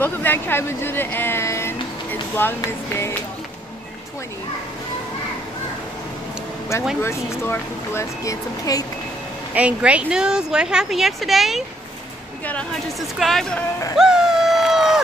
Welcome back, Tribe of Judah, and it's Vlogmas Day 20. We're at the grocery 20. store. Let's get some cake. And great news, what happened yesterday? We got 100 subscribers. Woo!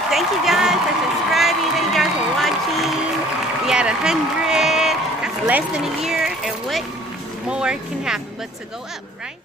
Thank you guys for subscribing. Thank you guys for watching. We had hundred. That's less than a year. And what more can happen but to go up, right?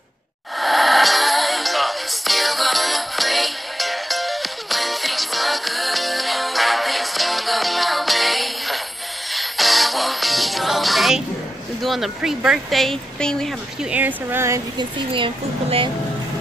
I won't be strong. Today, we're doing the pre-birthday thing. We have a few errands to run. You can see we're in Food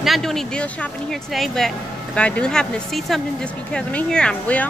Not doing any deal shopping here today, but if I do happen to see something just because I'm in here, I will.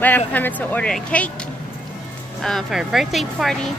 But I'm coming to order a cake uh, for a birthday party.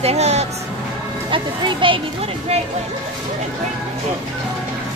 The hubs. Got the three babies. What a great way. Look at what a great picture.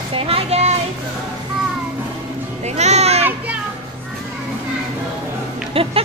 Say hi, guys. Say hi.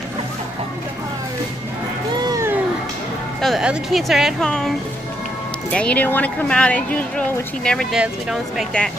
the other kids are at home. Daniel didn't want to come out as usual, which he never does. We don't expect that.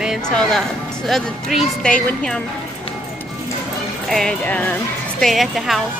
And so the other three stayed with him and um, at the house.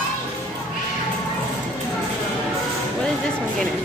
What is this one getting?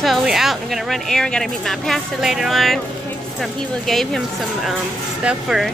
So we're out. We're gonna run errand. Gotta meet my pastor later on. Some people gave him some um, stuff for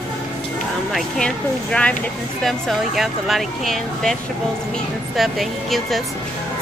um, like canned food, drive different stuff. So he got a lot of canned vegetables, meat, and stuff that he gives us.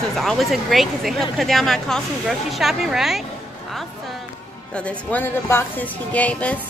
So it's always a great because it helped cut down my costs from grocery shopping, right? Awesome. So this one of the boxes he gave us: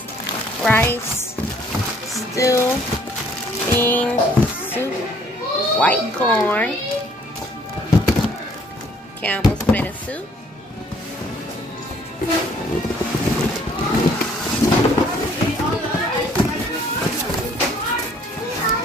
rice, stew, bean soup, white corn, Campbell's tomato soup.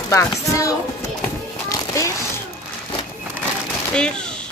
Box. Two, fish, fish,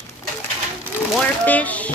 more fish,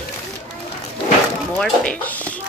more fish.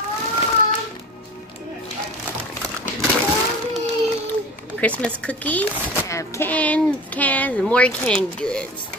Christmas cookies, have canned, canned, and more canned goods.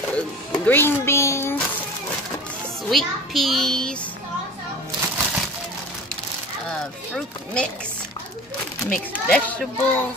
Green beans, sweet peas, uh, fruit mix, mixed vegetables.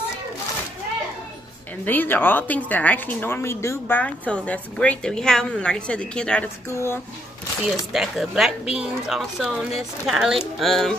And these are all things that I actually normally do buy, so that's great that we have them. Like I said, the kids are out of school. See a stack of black beans also on this pallet um,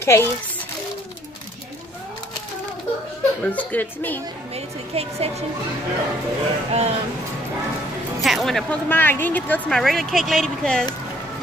case. Looks good to me. Made it to the cake section. Um, had one of Pokemon. I didn't get to go to my regular cake lady because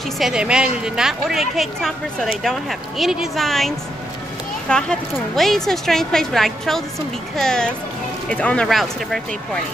she said their manager did not order the cake topper, so they don't have any designs. So I had to come way to a strange place, but I chose this one because it's on the route to the birthday party.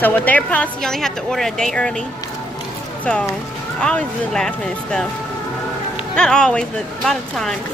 So with their policy, you only have to order a day early. So always do last minute stuff. Not always, but a lot of times.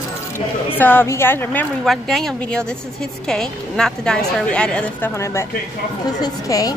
So if you guys remember, we watched Daniel's video. This is his cake, not the dinosaur. We added other stuff on it, but this is his cake.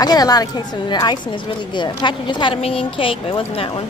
I get a lot of cakes and the icing is really good. Patrick just had a minion cake, but it wasn't that one.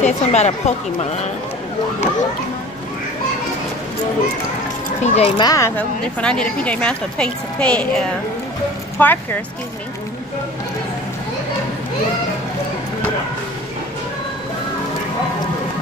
Said something about a Pokemon. PJ Masks. That was different. I did a PJ Masks for Pay, pay uh, Parker, excuse me.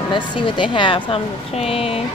Let's see what they have. Of the train.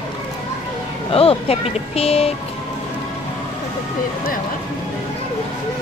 Oh, Peppy the Pig.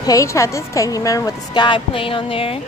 Paige had this cake. You remember with the sky plane on there?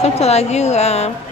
Something like you. Uh,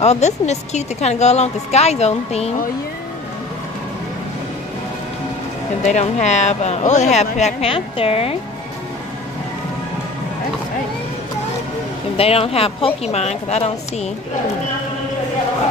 oh, this one is cute to kind of go along with the Sky Zone theme. Oh, yeah. If they don't have, uh, oh, they have Black Panther. That's right. If they don't have Pokemon, because I don't see a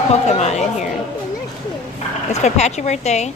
Pokemon in here. It's for Patrick's birthday.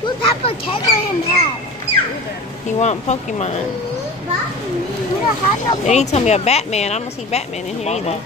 What type of cake will him have? He want Pokemon. We don't Then he told me a Batman. I don't see Batman in here either.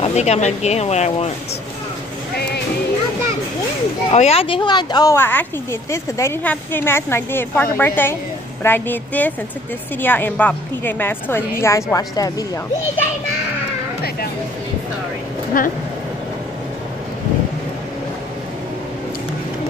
I think I'm gonna get him what I want. Not that big. Oh yeah, I did. Who I? Oh, I actually did this because they didn't have PJ Masks, and I did Parker Oh, yeah, birthday. yeah. But I did this and took this city out and bought PJ Masks toys. If you guys watched that video. PJ Masks. That down me. Sorry. Huh?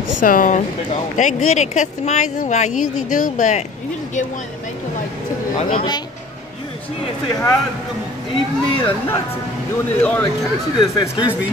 So they're good at customizing what I usually do, but You can just get one and make it like two. the. I know, but Okay. You She didn't say hi, good evening, or nothing. Doing it all the cake. She just said, excuse me.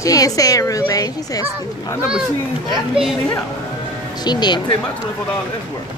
She didn't say it rude, babe. She said excuse me. I know, but she didn't ask me any help. She did. I did. take my $24 that's worth.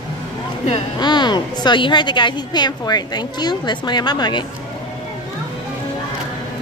Mm. So you heard the guys. He's paying for it. Thank you. Less money in my bucket.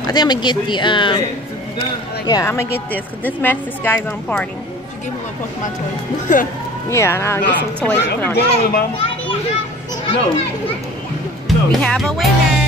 I think I'm gonna get So the um. bad since you done? Yeah, I'm gonna get this because this matches this Sky Zone party. You give me one Pokemon toy. Yeah, and I'll get some toys to I'm put on going mama. No. No. We have a winner.